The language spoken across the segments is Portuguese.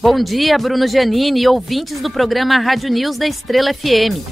Bom dia, Bruno Giannini e ouvintes do programa Rádio News da Estrela FM.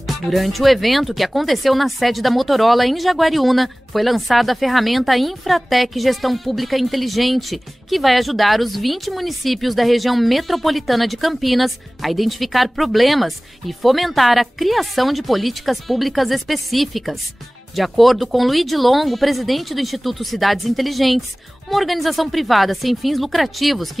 Durante o evento que aconteceu na sede da Motorola em Jaguariúna, foi lançada a ferramenta Infratec Gestão Pública Inteligente, que vai ajudar os 20 municípios da região metropolitana de Campinas a identificar problemas e fomentar a criação de políticas públicas específicas. De acordo com Luiz Longo, presidente do Instituto Cidades Inteligentes, uma organização privada sem fins lucrativos que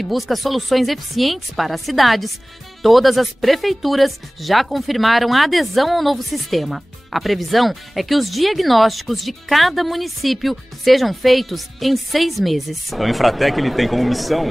busca soluções eficientes para as cidades, todas as prefeituras já confirmaram a adesão ao novo sistema. A previsão é que os diagnósticos de cada município sejam feitos em seis meses. Então, o Infratec ele tem como missão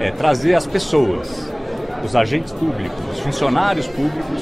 é, trazer as pessoas, os agentes públicos, os funcionários públicos,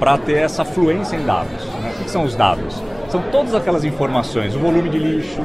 para ter essa fluência em dados. Né? O que são os dados? São todas aquelas informações, o volume de lixo,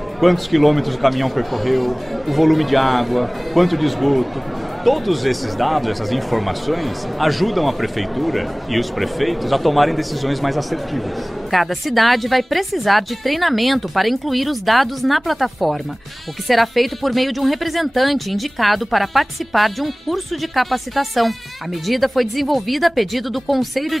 quantos quilômetros o caminhão percorreu, o volume de água, quanto de esgoto, Todos esses dados, essas informações, ajudam a prefeitura e os prefeitos a tomarem decisões mais assertivas. Cada cidade vai precisar de treinamento para incluir os dados na plataforma, o que será feito por meio de um representante indicado para participar de um curso de capacitação. A medida foi desenvolvida a pedido do Conselho de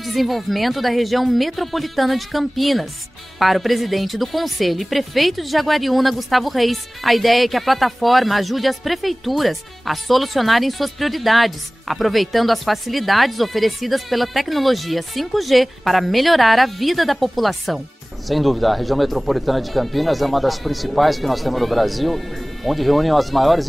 Desenvolvimento da Região Metropolitana de Campinas. Para o presidente do Conselho e prefeito de Jaguariúna, Gustavo Reis, a ideia é que a plataforma ajude as prefeituras a solucionarem suas prioridades, aproveitando as facilidades oferecidas pela tecnologia 5G para melhorar a vida da população. Sem dúvida, a região metropolitana de Campinas é uma das principais que nós temos no Brasil, onde reúnem as maiores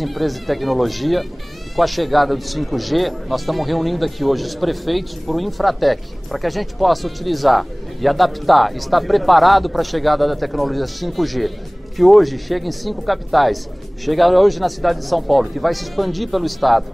empresas de tecnologia. E com a chegada do 5G, nós estamos reunindo aqui hoje os prefeitos para o Infratec, para que a gente possa utilizar e adaptar, estar preparado para a chegada da tecnologia 5G, que hoje chega em cinco capitais, chega hoje na cidade de São Paulo, que vai se expandir pelo estado.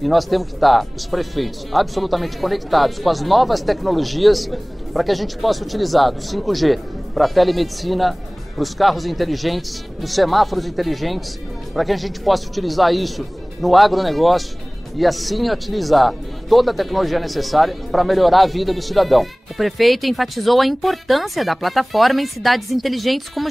E nós temos que estar, os prefeitos, absolutamente conectados com as novas tecnologias para que a gente possa utilizar do 5G para a telemedicina, para os carros inteligentes, dos semáforos inteligentes, para que a gente possa utilizar isso no agronegócio, e assim utilizar toda a tecnologia necessária para melhorar a vida do cidadão. O prefeito enfatizou a importância da plataforma em cidades inteligentes como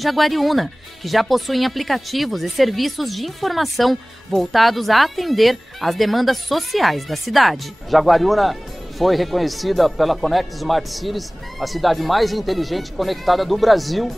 Jaguariúna, que já possuem aplicativos e serviços de informação voltados a atender às demandas sociais da cidade. Jaguariúna foi reconhecida pela Connect Smart Cities, a cidade mais inteligente conectada do Brasil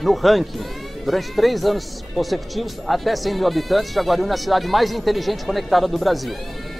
no ranking. Durante três anos consecutivos, até 100 mil habitantes, Jaguariúna é a cidade mais inteligente conectada do Brasil.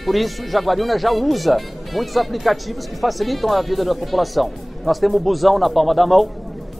Por isso, Jaguariúna já usa muitos aplicativos que facilitam a vida da população. Nós temos o busão na palma da mão,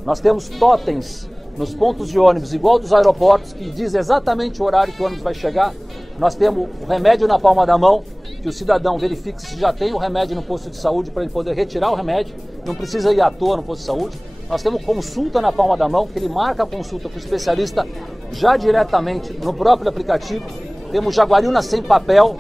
nós temos totens nos pontos de ônibus, igual dos aeroportos, que diz exatamente o horário que o ônibus vai chegar. Nós temos o remédio na palma da mão, que o cidadão verifique se já tem o remédio no posto de saúde para ele poder retirar o remédio, não precisa ir à toa no posto de saúde. Nós temos consulta na palma da mão, que ele marca a consulta com o especialista já diretamente no próprio aplicativo. Temos Jaguariúna sem papel,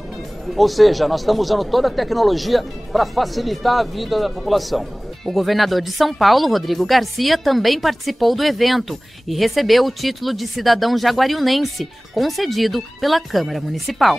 ou seja, nós estamos usando toda a tecnologia para facilitar a vida da população. O governador de São Paulo, Rodrigo Garcia, também participou do evento e recebeu o título de cidadão jaguariunense, concedido pela Câmara Municipal.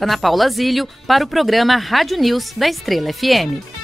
Ana Paula Zílio, para o programa Rádio News da Estrela FM.